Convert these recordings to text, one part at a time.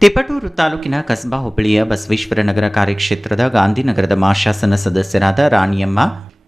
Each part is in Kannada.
ತಿಪಟೂರು ತಾಲೂಕಿನ ಕಸ್ಬಾ ಹುಬ್ಬಳ್ಳಿಯ ಬಸವೇಶ್ವರ ನಗರ ಕಾರ್ಯಕ್ಷೇತ್ರದ ಗಾಂಧಿನಗರದ ಮಾಶಾಸನ ಸದಸ್ಯರಾದ ರಾಣಿಯಮ್ಮ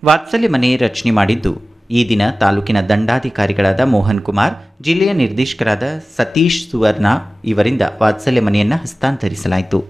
ವಾತ್ಸಲ್ಯ ಮನೆ ರಚನೆ ಮಾಡಿದ್ದು, ಈ ದಿನ ತಾಲೂಕಿನ ದಂಡಾಧಿಕಾರಿಗಳಾದ ಮೋಹನ್ ಕುಮಾರ್, ಜಿಲ್ಲೆಯ ನಿರ್ದೇಶಕರಾದ ಸತೀಶ್ ಸುವರ್ಣ ಇವರಿಂದ ವಾತ್ಸಲ್ಯ ಮನೆಯನ್ನು ಹಸ್ತಾಂತರಿಸಲಾಯಿತು.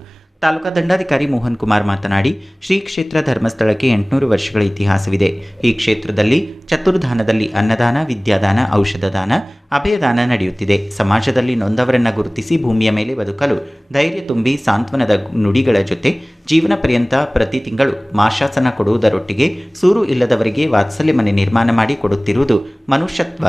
ತಾಲೂಕಾ ದಂಡಾಧಿಕಾರಿ ಮೋಹನ್ ಕುಮಾರ್ ಮಾತನಾಡಿ, ಶ್ರೀ ಕ್ಷೇತ್ರ ಧರ್ಮಸ್ಥಳಕ್ಕೆ ಎಂಟುನೂರು ವರ್ಷಗಳ ಇತಿಹಾಸವಿದೆ. ಈ ಕ್ಷೇತ್ರದಲ್ಲಿ ಚತುರ್ಧಾನದಲ್ಲಿ ಅನ್ನದಾನ, ವಿದ್ಯಾದಾನ, ಔಷಧದಾನ, ಅಭಯದಾನ ನಡೆಯುತ್ತಿದೆ. ಸಮಾಜದಲ್ಲಿ ನೊಂದವರನ್ನ ಗುರುತಿಸಿ ಭೂಮಿಯ ಮೇಲೆ ಬದುಕಲು ಧೈರ್ಯ ತುಂಬಿ ಸಾಂತ್ವನದ ನುಡಿಗಳ ಜೊತೆ ಜೀವನ ಪರ್ಯಂತ ಪ್ರತಿ ತಿಂಗಳು ಮಾಶಾಸನ ಕೊಡುವುದರೊಟ್ಟಿಗೆ ಸೂರು ಇಲ್ಲದವರಿಗೆ ವಾತ್ಸಲ್ಯ ಮನೆ ನಿರ್ಮಾಣ ಮಾಡಿ ಕೊಡುತ್ತಿರುವುದು ಮನುಷ್ಯತ್ವ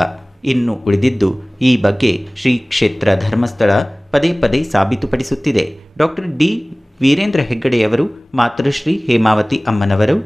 ಇನ್ನು ಉಳಿದಿದ್ದು, ಈ ಬಗ್ಗೆ ಶ್ರೀ ಕ್ಷೇತ್ರ ಧರ್ಮಸ್ಥಳ ಪದೇ ಪದೇ ಸಾಬೀತುಪಡಿಸುತ್ತಿದೆ. Doctor D. ವೀರೇಂದ್ರ ಹೆಗ್ಗಡೆಯವರು ಮಾತೃಶ್ರೀ ಹೇಮಾವತಿ ಅಮ್ಮನವರು.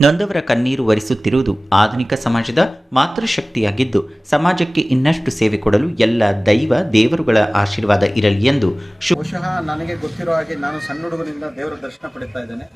ನೊಂದವರ ಕಣ್ಣೀರು ಒರೆಸುತ್ತಿರುವುದು ಆಧುನಿಕ ಸಮಾಜದ ಮಾತೃಶಕ್ತಿಯಾಗಿದ್ದು ಸಮಾಜಕ್ಕೆ ಇನ್ನಷ್ಟು ಸೇವೆ ಕೊಡಲು ಎಲ್ಲ ದೈವ ದೇವರುಗಳ ಆಶೀರ್ವಾದ ಇರಲಿ ಎಂದು ಬಹುಶಃ ನನಗೆ ಗೊತ್ತಿರೋ ಹಾಗೆ ನಾನು ಸಣ್ಣ ಹುಡುಗನಿಂದ ದೇವರ ದರ್ಶನ ಪಡಿತಾ ಇದ್ದೇನೆ.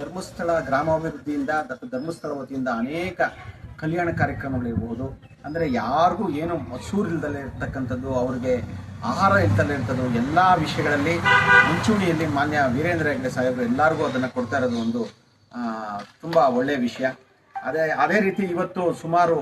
ಧರ್ಮಸ್ಥಳ ಗ್ರಾಮಾಭಿವೃದ್ಧಿಯಿಂದ ಧರ್ಮಸ್ಥಳ ವತಿಯಿಂದ ಅನೇಕ ಕಲ್ಯಾಣ ಕಾರ್ಯಕ್ರಮಗಳಿರ್ಬೋದು ಅಂದರೆ ಯಾರಿಗೂ ಏನು ಮಸೂರಿಲ್ದಲೇ ಇರ್ತಕ್ಕಂಥದ್ದು, ಅವ್ರಿಗೆ ಆಹಾರ ಇಲ್ದಲೇ ಇರ್ತದ್ದು ಎಲ್ಲ ವಿಷಯಗಳಲ್ಲಿ ಮುಂಚೂಣಿಯಲ್ಲಿ ಮಾನ್ಯ ವೀರೇಂದ್ರ ಹೆಗ್ಡೆ ಸಾಹೇಬರು ಎಲ್ಲರಿಗೂ ಅದನ್ನು ಕೊಡ್ತಾ ಇರೋದು ಒಂದು ತುಂಬ ಒಳ್ಳೆಯ ವಿಷಯ. ಅದೇ ಅದೇ ರೀತಿ ಇವತ್ತು ಸುಮಾರು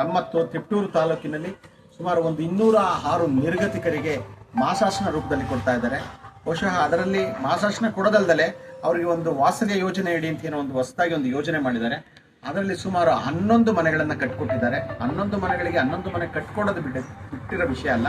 ನಮ್ಮ ತಿಪ್ಟೂರು ತಾಲೂಕಿನಲ್ಲಿ ಸುಮಾರು ಒಂದು ಇನ್ನೂರ ಆರು ನಿರ್ಗತಿಕರಿಗೆ ಮಾಸಾಶನ ರೂಪದಲ್ಲಿ ಕೊಡ್ತಾ ಇದ್ದಾರೆ. ಬಹುಶಃ ಅದರಲ್ಲಿ ಮಾಸಾಶನ ಕೊಡೋದಲ್ದಲೆ ಅವರಿಗೆ ಒಂದು ವಾಸವ್ಯ ಯೋಜನೆ ಇಡಿ ಅಂತ ಏನೋ ಒಂದು ಹೊಸದಾಗಿ ಒಂದು ಯೋಜನೆ ಮಾಡಿದ್ದಾರೆ. ಅದರಲ್ಲಿ ಸುಮಾರು ಹನ್ನೊಂದು ಮನೆಗಳನ್ನು ಕಟ್ಕೊಟ್ಟಿದ್ದಾರೆ. ಹನ್ನೊಂದು ಮನೆಗಳಿಗೆ ಹನ್ನೊಂದು ಮನೆ ಕಟ್ಕೊಡೋದು ಬಿಟ್ಟು, ಬಿಟ್ಟಿರೋ ವಿಷಯ ಅಲ್ಲ.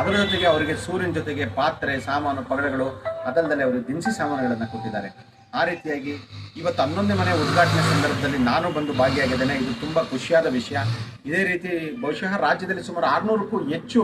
ಅದರ ಜೊತೆಗೆ ಅವರಿಗೆ ಸೂರ್ಯನ ಜೊತೆಗೆ ಪಾತ್ರೆ, ಸಾಮಾನು ಪಗಡೆಗಳು ಅದಲ್ಲದೆ ಅವರು ದಿನಸಿ ಸಾಮಾನುಗಳನ್ನು ಕೊಟ್ಟಿದ್ದಾರೆ. ಆ ರೀತಿಯಾಗಿ ಇವತ್ತು ಹನ್ನೊಂದನೇ ಮನೆ ಉದ್ಘಾಟನೆ ಸಂದರ್ಭದಲ್ಲಿ ನಾನು ಬಂದು ಭಾಗಿಯಾಗಿದ್ದೇನೆ. ಇದು ತುಂಬ ಖುಷಿಯಾದ ವಿಷಯ. ಇದೇ ರೀತಿ ಬಹುಶಃ ರಾಜ್ಯದಲ್ಲಿ ಸುಮಾರು ಆರುನೂರಕ್ಕೂ ಹೆಚ್ಚು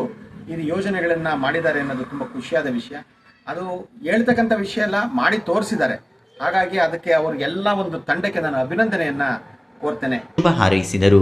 ಇದು ಯೋಜನೆಗಳನ್ನು ಮಾಡಿದ್ದಾರೆ ಅನ್ನೋದು ತುಂಬ ಖುಷಿಯಾದ ವಿಷಯ. ಅದು ಹೇಳ್ತಕ್ಕಂಥ ವಿಷಯ ಎಲ್ಲ ಮಾಡಿ ತೋರಿಸಿದ್ದಾರೆ. ಹಾಗಾಗಿ ಅದಕ್ಕೆ ಅವ್ರಿಗೆಲ್ಲ ಒಂದು ತಂಡಕ್ಕೆ ನಾನು ಅಭಿನಂದನೆಯನ್ನ ಕೋರ್ತೇನೆ. ಶುಭ ಹಾರೈಸಿದರು.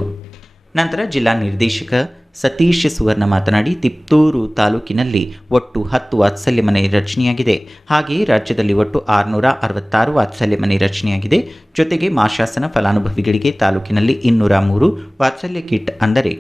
ನಂತರ ಜಿಲ್ಲಾ ನಿರ್ದೇಶಕ ಸತೀಶ್ ಸುವರ್ಣ ಮಾತನಾಡಿ, ತಿಪ್ತೂರು ತಾಲೂಕಿನಲ್ಲಿ ಒಟ್ಟು ಹತ್ತು ವಾತ್ಸಲ್ಯ ಮನೆ ರಚನೆಯಾಗಿದೆ. ಹಾಗೆಯೇ ರಾಜ್ಯದಲ್ಲಿ ಒಟ್ಟು ಆರುನೂರ ಅರವತ್ತಾರು ವಾತ್ಸಲ್ಯ ಮನೆ ರಚನೆಯಾಗಿದೆ. ಜೊತೆಗೆ ಮಾಶಾಸನ ಫಲಾನುಭವಿಗಳಿಗೆ ತಾಲೂಕಿನಲ್ಲಿ ಇನ್ನೂರ ಮೂರು ವಾತ್ಸಲ್ಯ ಕಿಟ್ ಅಂದರೆ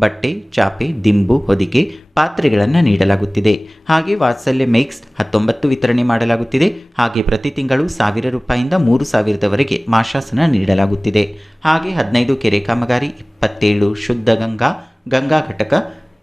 ಬಟ್ಟೆ, ಚಾಪೆ, ದಿಂಬು, ಹೊದಿಕೆ ಪಾತ್ರೆಗಳನ್ನು ನೀಡಲಾಗುತ್ತಿದೆ. ಹಾಗೆ ವಾತ್ಸಲ್ಯ ಮೇಕ್ಸ್ ಹತ್ತೊಂಬತ್ತು ವಿತರಣೆ ಮಾಡಲಾಗುತ್ತಿದೆ. ಹಾಗೆ ಪ್ರತಿ ತಿಂಗಳು ಸಾವಿರ ರೂಪಾಯಿಂದ ಮೂರು ಸಾವಿರದವರೆಗೆ ಮಾಶಾಸನ ನೀಡಲಾಗುತ್ತಿದೆ. ಹಾಗೆ ಹದಿನೈದು ಕೆರೆ ಕಾಮಗಾರಿ, ಇಪ್ಪತ್ತೇಳು ಶುದ್ಧ ಗಂಗಾ ಗಂಗಾ ಘಟಕ,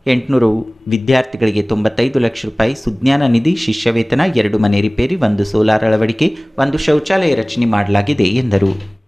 ಎಂಟುನೂರು ವಿದ್ಯಾರ್ಥಿಗಳಿಗೆ ತೊಂಬತ್ತೈದು ಲಕ್ಷ ರೂಪಾಯಿ ಸುಜ್ಞಾನ ನಿಧಿ ಶಿಷ್ಯವೇತನ, ಎರಡು ಮನೆ ರಿಪೇರಿ, ಒಂದು ಸೋಲಾರ್ ಅಳವಡಿಕೆ, ಒಂದು ಶೌಚಾಲಯ ರಚನೆ ಮಾಡಲಾಗಿದೆ ಎಂದರು.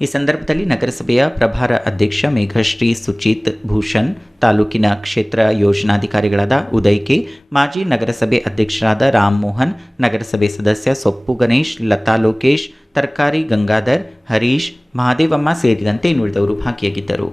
ಈ ಸಂದರ್ಭದಲ್ಲಿ ನಗರಸಭೆಯ ಪ್ರಭಾರ ಅಧ್ಯಕ್ಷ ಮೇಘಶ್ರೀ ಸುಚಿತ್ ಭೂಷಣ್, ತಾಲೂಕಿನ ಕ್ಷೇತ್ರ ಯೋಜನಾಧಿಕಾರಿಗಳಾದ ಉದಯ್ ಕೆ ಮಾಜಿ ನಗರಸಭೆ ಅಧ್ಯಕ್ಷರಾದ ರಾಮ್ ಮೋಹನ್, ನಗರಸಭೆ ಸದಸ್ಯ ಸೊಪ್ಪು ಗಣೇಶ್, ಲತಾ ಲೋಕೇಶ್, ತರಕಾರಿ ಗಂಗಾಧರ್, ಹರೀಶ್, ಮಹಾದೇವಮ್ಮ ಸೇರಿದಂತೆ ಇನ್ನುಳಿದವರು ಭಾಗಿಯಾಗಿದ್ದರು.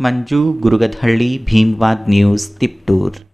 ಮಂಜು, ಗುರುಗದಹಳ್ಳಿ, ಭೀಮ್ವಾದ್ ನ್ಯೂಸ್, ತಿಪ್ಟೂರ್.